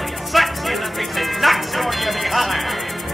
only in the face and knocks on you behind.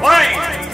Lame!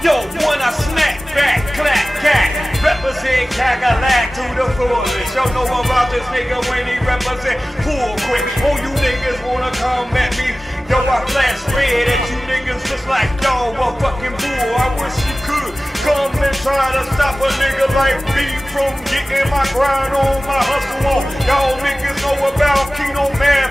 Yo, I smack back, clap, cat, represent Cadillac to the fullest. Y'all know about this nigga when he represent full quick. Oh, you niggas wanna come at me? Yo, I flash red at you niggas just like y'all a fucking bull. I wish you could come and try to stop a nigga like me from getting my grind on, my hustle on. Y'all niggas know about Keeno Man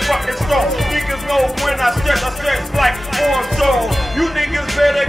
fucking strong. Niggas know when I stretch, I stretch like Armstrong. You niggas better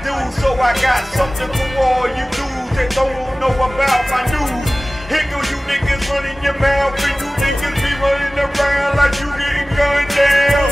paid so I got something for all you dudes that don't know about my news. Here go you niggas running your mouth, and you niggas be running around like you getting gunned down.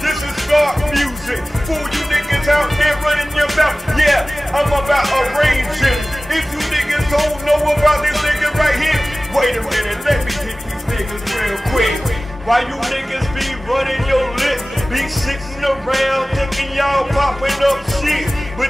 This is dark music Fool you niggas out there running your mouth. Yeah, I'm about arranging. If you niggas don't know about this nigga right here, wait a minute, let me hit these niggas real quick. Why you niggas be running your lip, be sitting around thinking y'all popping up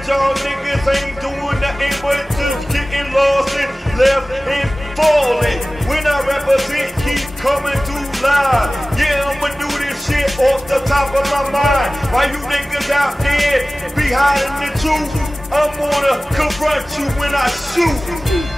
y'all niggas ain't doing nothing but just getting lost and left and falling. When I represent, keep coming through live. Yeah, I'ma do this shit off the top of my mind. Why you niggas out there be hiding the truth? I'm gonna confront you when I shoot.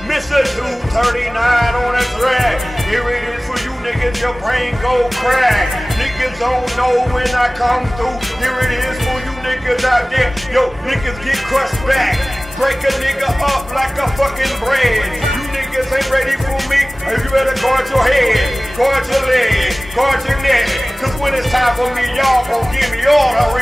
Mr. 239 on the track. Here it is for you niggas, your brain go crack. Niggas don't know when I come through. Here it is for you niggas out there. Yo, niggas get crushed back. Break a nigga up like a fucking bread. You niggas ain't ready for me. You better guard your head, guard your leg, guard your neck. Cause when it's time for me, y'all gon' give me all the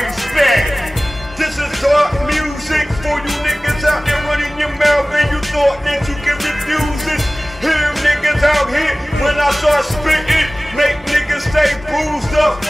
respect. This is dark music for you niggas out there running your mouth and you thought that you can refuse this. Here niggas out here when I start spitting, make niggas stay bruised up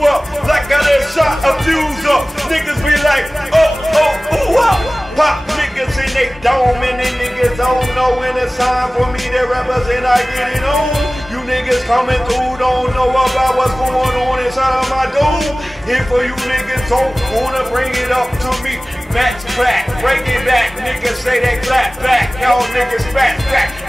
up like I done shot a fuse up. Niggas be like, oh, oh, ooh, ah. Pop niggas in they dome and they niggas don't know when it's time for me to represent. I get it on. You niggas coming through don't know about what's going on inside of my dome. If for you niggas don't wanna bring it up to me, match back, break it back. Niggas say they clap back, y'all niggas back back.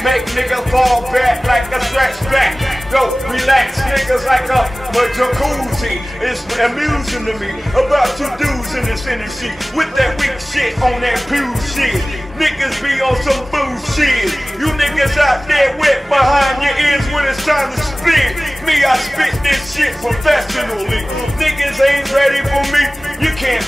Make niggas fall back like a stretch back. Go relax niggas like a, a jacuzzi. is amusing to me about two dudes in this industry with that weak shit on that pew shit. Niggas be on some bullshit. You niggas out there wet behind your ears when it's time to spit. Me, I spit this shit professionally. Niggas ain't ready for me. You can't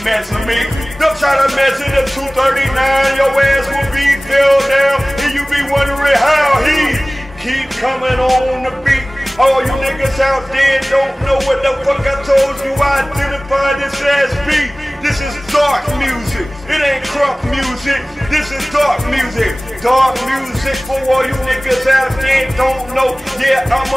measure me. Don't try to measure the 239. Your ass will be fell down. And you be wondering how he keep coming on the beat. All you niggas out there don't know what the fuck I told you. I identify this as beat. This is dark music. It ain't crunk music. This is dark music. Dark music for all you niggas out there don't know. Yeah, I'm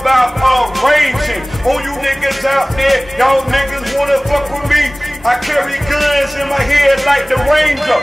about arranging. All you niggas out there, y'all niggas wanna fuck with me. I carry guns in my head like the Ranger.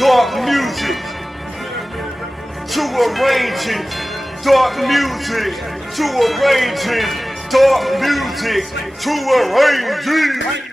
Dark music to arranging. Dark music to arrange it. Dark music to arranging.